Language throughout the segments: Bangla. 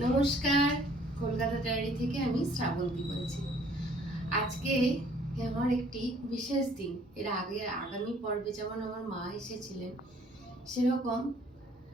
নমস্কার। কলকাতা ডায়েরি থেকে আমি শ্রাবন্তী বলছি। আজকে আমার একটি বিশেষ দিন। এর আগে আগামী পর্বে যেমন আমার মা এসেছিলেন, সেরকম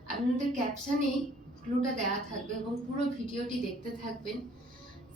আপনাদের ক্যাপশানেই ক্লুটা দেওয়া থাকবে এবং পুরো ভিডিওটি দেখতে থাকবেন।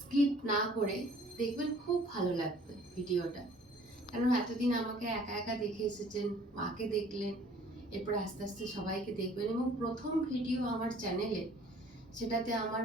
স্কিপ না করে দেখবেন খুব ভালো লাগবে ভিডিওটা। কারণ এতদিন আমাকে একা একা দেখে এসেছেন, মাকে দেখলেন, এরপর আস্তে আস্তে সবাইকে দেখবেন এবং প্রথম ভিডিও আমার চ্যানেলে সেটাতে আমার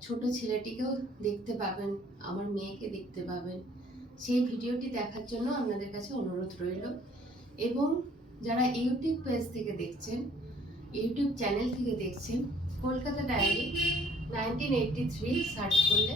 ছোট ছেলেটিকেও দেখতে পাবেন, আমার মেয়েকে দেখতে পাবেন। সেই ভিডিওটি দেখার জন্য আপনাদের কাছে অনুরোধ রইল। এবং যারা ইউটিউব পেজ থেকে দেখছেন, ইউটিউব চ্যানেল থেকে দেখছেন, Kolkata diary nineteen eighty three search করলে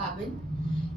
পাবেন।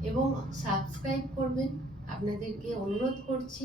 এবং সাবস্ক্রাইব করবেন, আপনাদেরকে অনুরোধ করছি।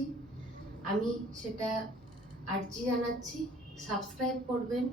আমি সেটা আর্জি জানাচ্ছি, সাবস্ক্রাইব করবেন।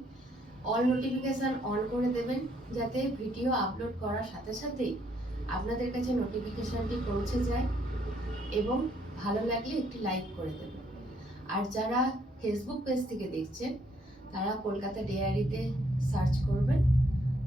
অল নোটিফিকেশান অন করে দেবেন যাতে ভিডিও আপলোড করার সাথে সাথেই আপনাদের কাছে নোটিফিকেশানটি পৌঁছে যায় এবং ভালো লাগলে একটি লাইক করে দেবেন। আর যারা ফেসবুক পেজ থেকে দেখছেন, তারা কলকাতা ডেয়ারিতে সার্চ করবেন,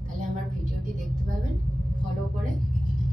তাহলে আমার ভিডিওটি দেখতে পাবেন ফলো করে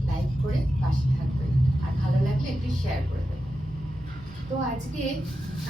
লাইক করে পাশে থাকবেন, আর ভালো লাগলে একটু শেয়ার করে দেবেন। তো আজকে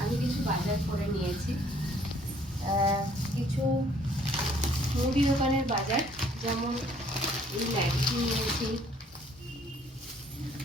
আমি কিছু বাজার করে নিয়েছি। কিছু মুদি দোকানের বাজার, যেমন এই ম্যাগজিন নিয়েছি।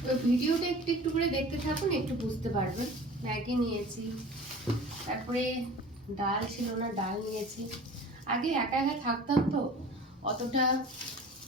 তো ভিডিওটা একটু একটু করে দেখতে থাকুন, একটু বুঝতে পারবেন। ম্যাগি নিয়েছি, তারপরে ডাল ছিল না, ডাল নিয়েছি। আগে একা একা থাকতাম তো, অতটা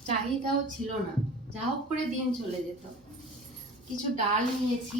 চাহিদাও ছিল না। যা হোক করে দিন চলে যেত। কিছু ডাল নিয়েছি,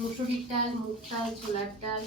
মুসুরির ডাল, মুগ ডাল, ছোলার ডাল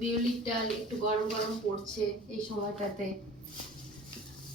বিউলির ডাল একটু গরম গরম পড়ছে এই সময়টাতে।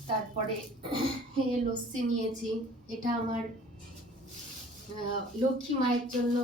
তারপরে লস্যি নিয়েছি, এটা আমার লক্ষ্মী মায়ের জন্য,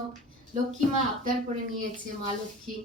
লক্ষ্মী মা আবদার করে নিয়েছে, মা লক্ষ্মী।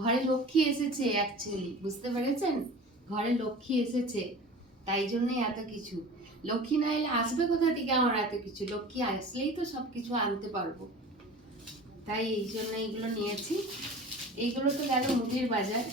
ঘরে লক্ষ্মী এসেছে অ্যাকচুয়ালি বুঝতে পেরেছেন? ঘরে লক্ষ্মী এসেছে, তাই জন্যই এত কিছু। লক্ষ্মী না এলে আসবে কোথা থেকে আমার এত কিছু? লক্ষ্মী আসলেই তো সব কিছু আনতে পারব। তাই এই জন্য এইগুলো নিয়েছি। এইগুলো তো গেল মুদির বাজার।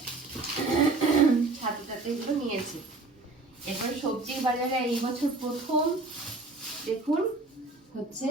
ছাতু টাতে এগুলো নিয়েছি। এরপর সবজির বাজারে এই বছর প্রথম দেখুন হচ্ছে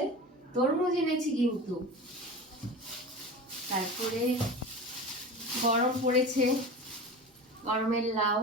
তরমুজ এনেছি কিন্তু। তারপরে গরম পড়েছে, গরমের লাউ।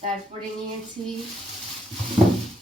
তারপরে নিয়েছি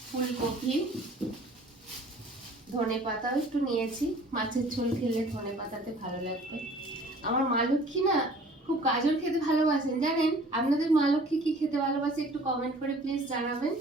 ফুলকপি। ধনে পাতাও একটু নিয়েছি। মাছের ঝোল খেলে ধনে পাতাতে ভালো লাগবে। আমার মা লক্ষ্মী না খুব গাজর খেতে ভালোবাসেন, জানেন? আপনাদের মা লক্ষ্মী কি খেতে ভালোবাসে একটু কমেন্ট করে প্লিজ জানাবেন।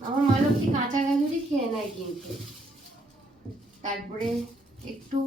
আমার মা লক্ষ্মী কাঁচা গাজরই খেয়ে নেয় কিন্তু। তারপরে একটু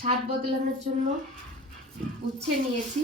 স্বাদ বদলানোর জন্য উচ্ছে নিয়েছি।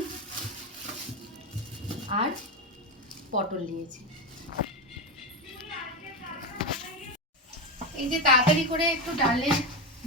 আর পটল নিয়েছি। এই যে তাড়াতাড়ি করে একটু ডালের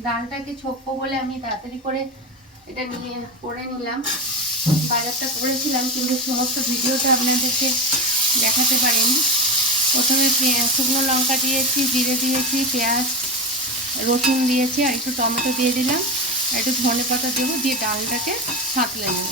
ডালটাকে ছোপবো বলে আমি তাড়াতাড়ি করে এটা নিয়ে করে নিলাম। বাজারটা করেছিলাম, কিন্তু সমস্ত ভিডিওটা আপনাদেরকে দেখাতে পারিনি। প্রথমে শুকনো লঙ্কা দিয়েছি, জিরে দিয়েছি, পেঁয়াজ, রসুন দিয়েছি, আর একটু টমেটো দিয়ে দিলাম। আর একটু ধনে পাতা দেবো, দিয়ে ডালটাকে সাঁতলে নেব।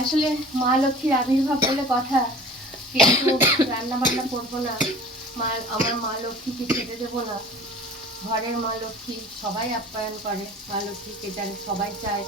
আসলে মা লক্ষ্মীর আবির্ভাব বলে কথা কিন্তু রান্না বান্না করব না। মা, আমার মা লক্ষ্মীকে খেতে দেবো না। ঘরের মা লক্ষ্মী সবাই আপ্যায়ন করে। মা লক্ষ্মীকে জানে সবাই চায়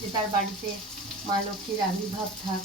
যে তার বাড়িতে মা লক্ষ্মীর আবির্ভাব থাক।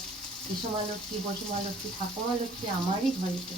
এসো মা লক্ষ্মী, বসু মা লক্ষ্মী ঠাকুমা লক্ষ্মী আমারই ঘরেতে।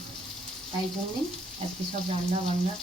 তাই জন্যেই আজকে সব রান্না বান্না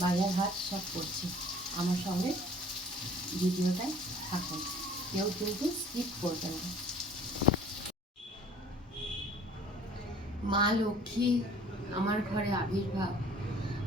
বাজার হাট সব করছি। আমার সঙ্গে ভিডিওটায় থাকুন। কেউ কিন্তু স্কিপ করবেন না। মা লক্ষ্মী আমার ঘরে আবির্ভাব।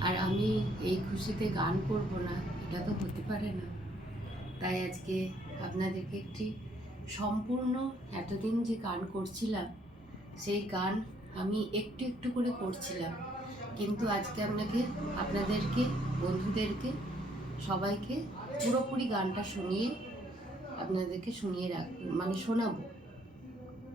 আর আমি এই খুশিতে গান করব না, এটা তো হতে পারে না। তাই আজকে আপনাদেরকে একটি সম্পূর্ণ এতদিন যে গান করছিলাম, সেই গান আমি একটু একটু করে করছিলাম। কিন্তু আজকে আপনাকে, আপনাদেরকে, বন্ধুদেরকে, সবাইকে পুরোপুরি গানটা শুনিয়ে আপনাদেরকে শুনিয়ে রাখ মানে শোনাবো।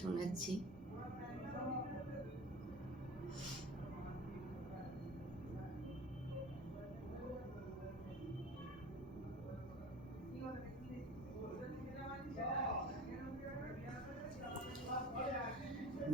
শোনাচ্ছি।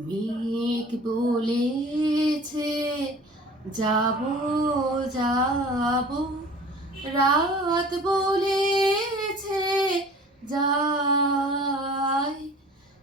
মেঘ বলেছে যাব যাব। রাত বলেছে যাই।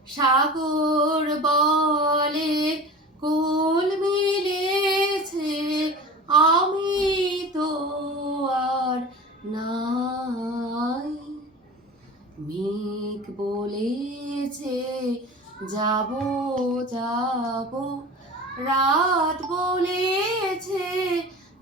সাগর বলে যাব যাব। রাত বলেছে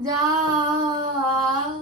যাই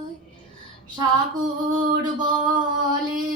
সাগর বলে,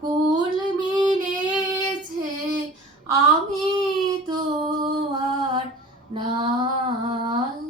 কুল মিলেছে। আমি তো আর নাই।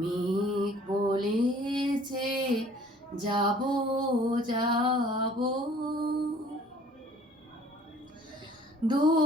মেঘ বলেছে, যাব যাব। দুঃখ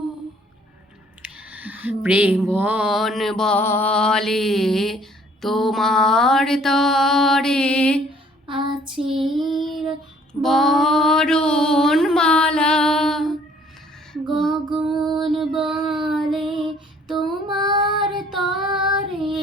প্রেমন বলে তোমার তরে আছে বরণ মালা। গগন বলে তোমার তরে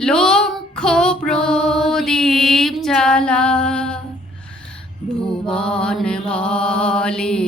লক্ষ প্রদীপ জ্বালা। ভুবন বলে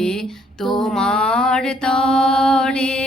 তোমার তরে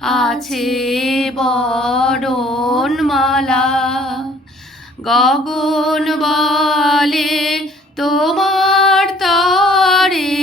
আছে বরণ মালা গগন বলে তোমার তরে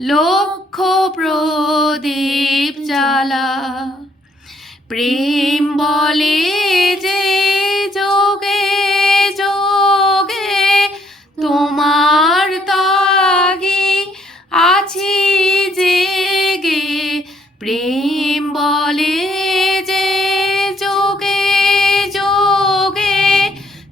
লক্ষ প্রদীপ জ্বালা। প্রেম বলে যে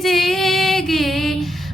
জেগে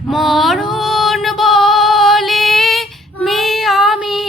মরণ বলে, মি আমি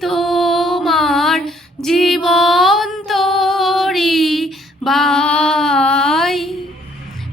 তোমার জীবন তরি বাই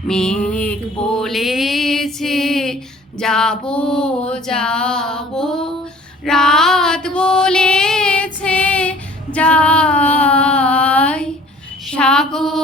মেঘ বলেছে, যাব যাব। রাত বলেছে, যাই। সাগর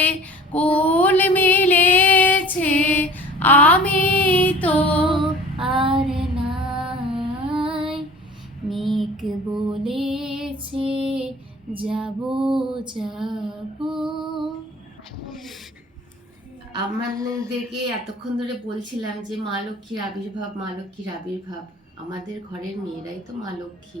আপনাদেরকে এতক্ষণ ধরে বলছিলাম যে, মা লক্ষ্মীর আবির্ভাব, মা লক্ষ্মীর আবির্ভাব। আমাদের ঘরের মেয়েরাই তো মা লক্ষ্মী।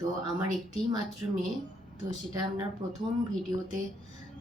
তো আমার একটিই মাত্র মেয়ে। তো সেটা আপনার প্রথম ভিডিওতে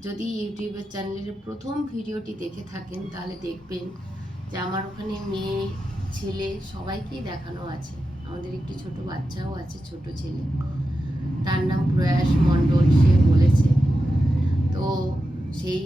যদি ইউটিউবের চ্যানেলের প্রথম ভিডিওটি দেখে থাকেন, তাহলে দেখবেন যে আমার ওখানে মেয়ে, ছেলে সবাইকেই দেখানো আছে। আমাদের একটি ছোট বাচ্চাও আছে, ছোট ছেলে। তার নাম প্রয়াস মণ্ডল, সে বলেছে। তো সেই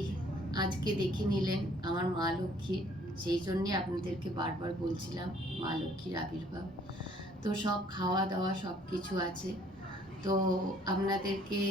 আজকে দেখে নিলেন আমার মা লক্ষ্মীর সেই জন্যে আপনাদেরকে বারবার বলছিলাম, মা লক্ষ্মীর আবির্ভাব। তো সব খাওয়া দাওয়া সব কিছু আছে। তো আপনাদেরকে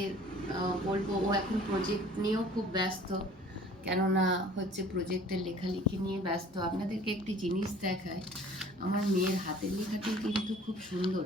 বলব, ও এখন প্রজেক্ট নিয়েও খুব ব্যস্ত। কেননা হচ্ছে প্রজেক্টের লেখালেখি নিয়ে ব্যস্ত। আপনাদেরকে একটি জিনিস দেখায় আমার মেয়ের হাতের লেখাটি কিন্তু খুব সুন্দর।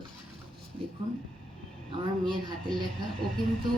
দেখুন। আমার মেয়ের হাতের লেখা। ও কিন্তু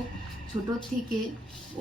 ছোটোর থেকে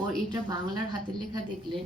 ওর এটা বাংলার হাতের লেখা দেখলেন,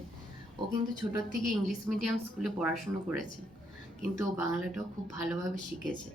ও কিন্তু ছোটোর থেকে ইংলিশ মিডিয়াম স্কুলে পড়াশুনো করেছে, কিন্তু ও বাংলাটাও খুব ভালোভাবে শিখেছে।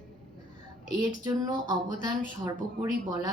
এর জন্য অবদান সর্বোপরি বলা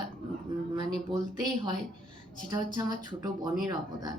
মানে বলতেই হয়, সেটা হচ্ছে আমার ছোট বোনের অবদান।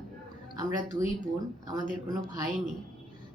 আমরা দুই বোন, আমাদের কোনো ভাই নেই।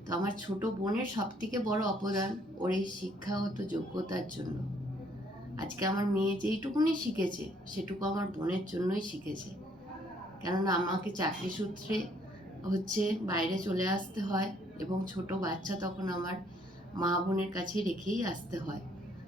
তো আমার ছোট বোনের সব থেকে বড় অবদান ওর এই শিক্ষাগত যোগ্যতার জন্য। আজকে আমার মেয়ে যেইটুকুনি শিখেছে, সেটুকু আমার বোনের জন্যই শিখেছে। কেননা আমাকে চাকরি সূত্রে হচ্ছে বাইরে চলে আসতে হয় এবং ছোট বাচ্চা তখন আমার মা বোনের কাছে রেখেই আসতে হয়।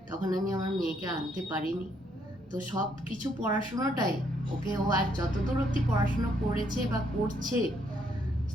তখন আমি আমার মেয়েকে আনতে পারিনি। তো সব কিছু পড়াশুনোটাই ওকে ও আর যতদূর অবধি পড়াশুনো করেছে বা করছে,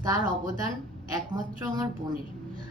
তার অবদান একমাত্র আমার বোনের।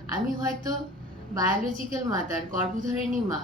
আমি হয়তো বায়োলজিক্যাল মাদার গর্ভধারিণী মা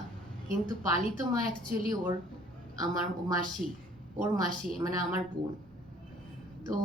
কিন্তু পালিত মা অ্যাকচুয়ালি ওর আমার মাসি, ওর মাসি মানে আমার বোন। তো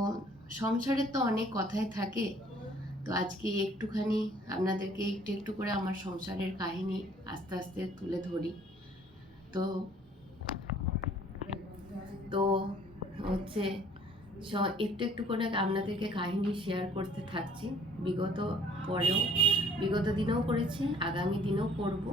সংসারের তো অনেক কথাই থাকে। তো আজকে একটুখানি আপনাদেরকে একটু একটু করে আমার সংসারের কাহিনী আস্তে আস্তে তুলে ধরি। তো তো হচ্ছে একটু একটু করে আপনাদেরকে কাহিনী শেয়ার করতে থাকছি। বিগত পরেও, বিগত দিনেও করেছি, আগামী দিনেও করব।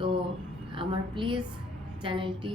তো আমার প্লিজ চ্যানেলটি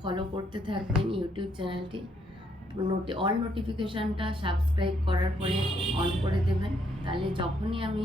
ফলো করতে থাকবেন ইউটিউব চ্যানেলটি নোটি অল নোটিফিকেশানটা সাবস্ক্রাইব করার পরে অন করে দেবেন। তাহলে যখনই আমি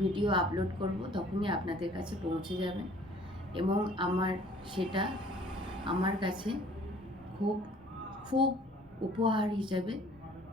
ভিডিও আপলোড করব, তখনই আপনাদের কাছে পৌঁছে যাবেন। এবং আমার সেটা আমার কাছে খুব খুব উপহার হিসাবে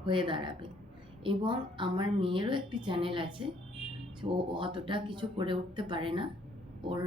হয়ে দাঁড়াবে। এবং আমার মেয়েরও একটি চ্যানেল আছে, ও অতটা কিছু করে উঠতে পারে না। ওর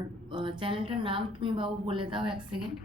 চ্যানেলটার নাম তুমি বাবু বলে দাও এক সেকেন্ড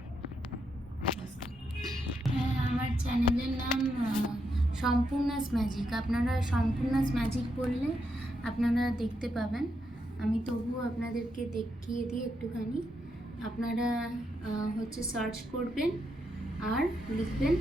হ্যাঁ আমার চ্যানেলের নাম সম্পূর্ণাস ম্যাজিক আপনারা সম্পূর্ণাস ম্যাজিক বললে আপনারা দেখতে পাবেন। আমি তবুও আপনাদেরকে দেখিয়ে দিই একটুখানি। আপনারা হচ্ছে সার্চ করবেন আর লিখবেন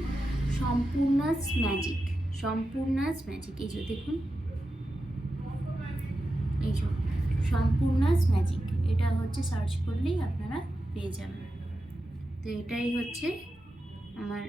সম্পূর্ণাস ম্যাজিক সম্পূর্ণাস ম্যাজিক এই যে দেখুন। এই যে, সম্পূর্ণাস ম্যাজিক এটা হচ্ছে সার্চ করলেই আপনারা পেয়ে যাবেন। তো এটাই হচ্ছে আমার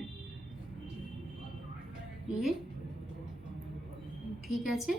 ইয়ে। ঠিক আছে?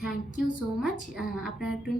থ্যাংক ইউ সো মাচ আপনারা একটু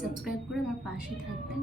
সাবস্ক্রাইব করে আমার পাশে থাকবেন।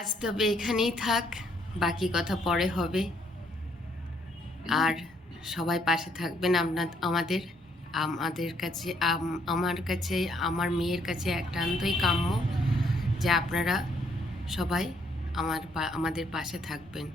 আজ তবে এখানেই থাক বাকি কথা পরে হবে। আর সবাই পাশে থাকবেন আপনার আমাদের। আমাদের কাছে আমার কাছে আমার মেয়ের কাছে একান্তই কাম্য যে আপনারা সবাই আমার পা- আমাদের পাশে থাকবেন।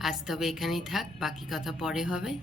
আজ তবে এখানেই থাক বাকি কথা পরে হবে।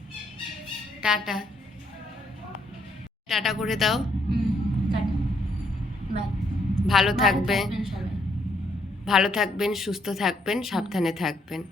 টাটা। টাটা করে দাও। ভালো থাকবেন। সবাই। ভালো থাকবেন সুস্থ থাকবেন সাবধানে থাকবেন।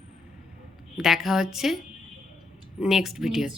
দেখা হচ্ছে নেক্সট ভিডিও